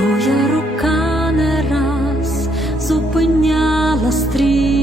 Твоя рука не раз зупиняла стріли,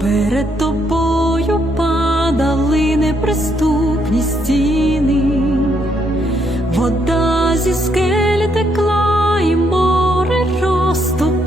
перед тобою падали неприступні стіни, вода зі скелі текла, і море розступалось.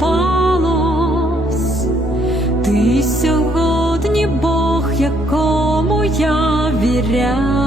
Ти сьогодні Бог, якому я віряю.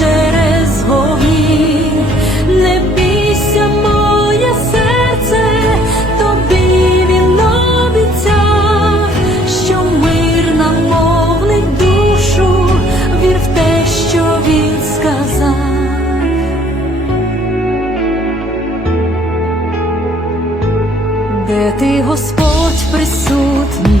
де ти, Господь присутній,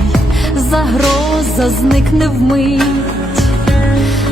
загроза зникне вмить,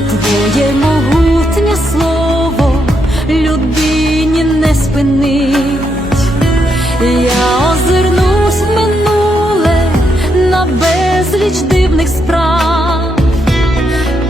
твоє могутнє слово людині не спинить, я озирнусь в минуле на безліч дивних справ,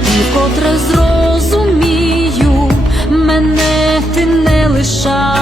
і котре зрозумію, мене ти не лишав.